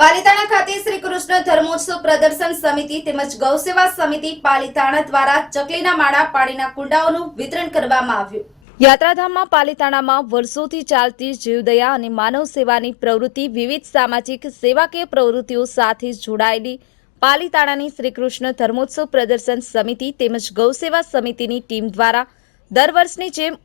પાલિતાણા ખાતે શ્રી કૃષ્ણ ધર્મોત્સવ પ્રદર્શન સમિતિ તેમજ ગૌસેવા સમિતિ પાલિતાણા દ્વારા ચકલીના માળા પાણીના કુંડાઓનું વિતરણ કરવામાં આવ્યું. યાત્રાધામમાં પાલિતાણામાં વર્ષોથી ચાલતી જીવદયા અને માનવ સેવાની પ્રવૃત્તિ વિવિધ સામાજિક સેવાકીય પ્રવૃત્તિઓ સાથે જોડાયેલી પાલિતાણાની શ્રી ધર્મોત્સવ પ્રદર્શન સમિતિ તેમજ ગૌસેવા સમિતિની ટીમ દ્વારા દર વર્ષની જેમ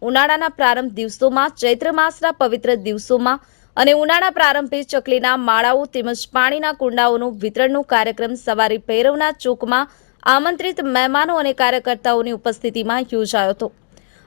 ઉનાળાના પ્રારંભ દિવસોમાં ચૈત્ર માસના પવિત્ર દિવસોમાં અને ઉનાળા પ્રારંભે ચકલીના માળાઓ તેમજ પાણીના કુંડાઓનું વિતરણનો કાર્યક્રમ સવારે ભૈરવના ચોકમાં આમંત્રિત મહેમાનો અને કાર્યકર્તાઓની ઉપસ્થિતિમાં યોજાયો હતો.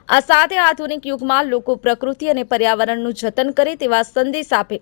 આ સાથે આધુનિક યુગમાં લોકો પ્રકૃતિ અને પર્યાવરણનું જતન કરે તેવા સંદેશ આપે.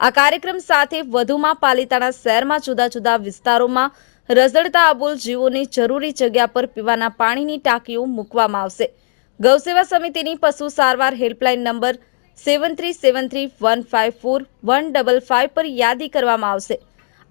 આ કાર્યક્રમ સાથે વધુમાં પાલિતાણા શહેરમાં જુદા જુદા વિસ્તારોમાં રઝળતા અબોલ જીવોને જરૂરી જગ્યા પર પીવાના પાણીની ટાંકીઓ મૂકવામાં આવશે. ગૌસેવા સમિતિની પશુ સારવાર helpline number seven three seven three one five four one double five પર યાદી કરવામાં આવશે.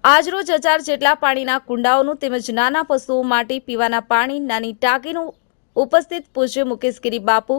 આજરોજ હજાર જેટલા પાણીના કુંડાઓનું તેમજ નાના પશુઓ માટે પીવાના પાણી, નાની ટાંકીનું ઉપસ્થિત પૂજ્ય મુકેશગીરી બાપુ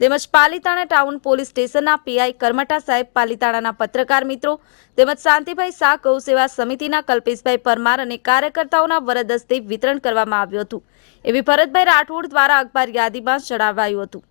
તેમજ પાલિતાણા ટાઉન પોલીસ સ્ટેશનના પીઆઈ કરમટા સાહેબ, પાલિતાણાના પત્રકાર મિત્રો તેમજ શાંતિભાઈ શાહ ગૌસેવા સમિતિના કલ્પેશભાઈ પરમાર અને કાર્યકર્તાઓના વરદ હસ્તે વિતરણ કરવામાં આવ્યું હતું. એવી ભરતભાઈ રાઠોડ દ્વારા અખબાર યાદીમાં જણાવાયું હતું.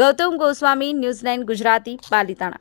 Gautam Goswami, news nine Gujarati, Palitana.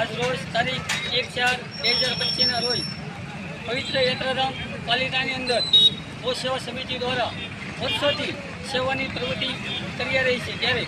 આજ રોજ તારીખ એક ચાર બે હજાર પચીસના રોજ પવિત્ર યાત્રાધામ પાલિતાની અંદર ગૌ સેવા સમિતિ દ્વારા વર્ષોથી સેવાની પ્રવૃત્તિ કરી રહી છે. ત્યારે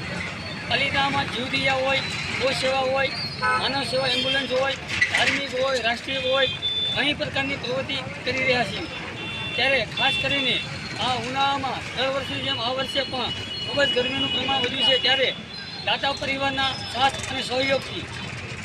પાલિતાણામાં જીવદિયા હોય, ગૌ સેવા હોય, માનવ સેવા એમ્બ્યુલન્સ હોય, ધાર્મિક હોય, રાષ્ટ્રીય હોય, ઘણી પ્રકારની પ્રવૃત્તિ કરી રહ્યા છે. ત્યારે ખાસ કરીને આ ઉનાળામાં દર વર્ષની જેમ આ વર્ષે પણ ખૂબ જ ગરમીનું પ્રમાણ વધ્યું છે ત્યારે દાતા પરિવારના સાથ અને સહયોગથી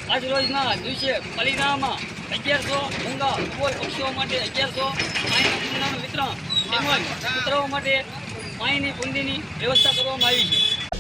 આજ રોજના દિવસે પાલિતાણામાં અગિયારસો મૂંગા ઉપર પક્ષીઓ માટે અગિયારસો પાણીના કુંડાનું વિતરણ તેમજ કૂતરાઓ માટે પાણીની કુંડીની વ્યવસ્થા કરવામાં આવી છે.